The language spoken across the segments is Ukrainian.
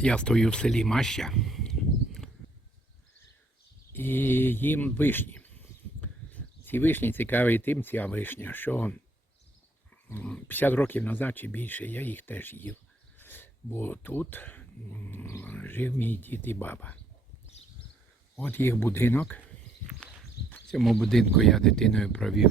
Я стою в селі Маща і їм вишні. Ці вишні цікаві тим ця вишня, що 50 років назад чи більше я їх теж їв. Бо тут жив мій дід і баба. От їх будинок. В цьому будинку я дитиною провів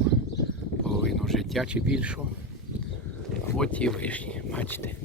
половину життя чи більшу. А от ті вишні, бачите.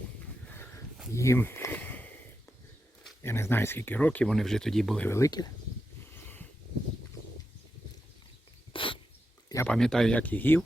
Їм я не знаю скільки років, вони вже тоді були великі. Я пам'ятаю, як їх їв,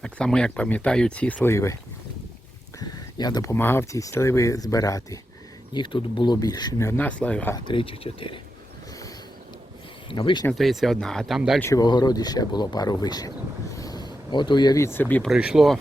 так само, як пам'ятаю ці сливи. Я допомагав ці сливи збирати. Їх тут було більше. Не одна слива, а три чи чотири. А вишня, здається, одна, а там далі в огороді ще було пару вишень. От уявіть собі, пройшло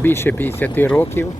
більше 50 років.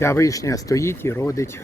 Ця вишня стоїть і родить.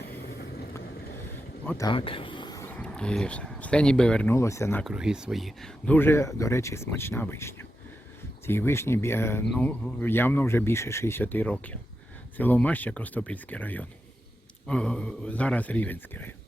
Отак. І все ніби вернулося на круги свої. Дуже, до речі, смачна вишня. Цій вишні е, ну, явно вже більше 60 років. Село Маща, Костопільський район. О, зараз Рівенський район.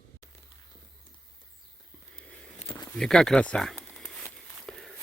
Яка краса.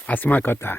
А смакота.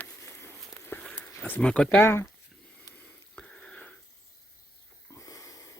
А смакота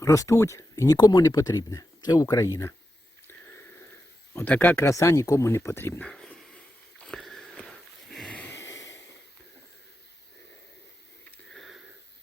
ростуть і нікому не потрібне. Це Україна. Отака краса нікому не потрібна.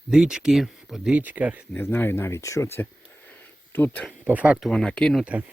Дички, по дичках, не знаю навіть що це. Тут по факту вона кинута.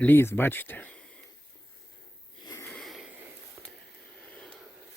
Ліс, бачите.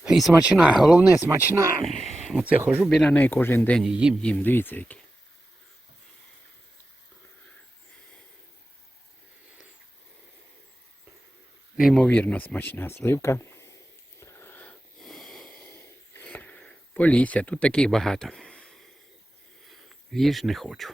І смачна, головне смачна. Оце хожу біля неї кожен день і їм, їм, дивіться які. Неймовірно смачна сливка. Полісся, тут таких багато. Їж не хочу.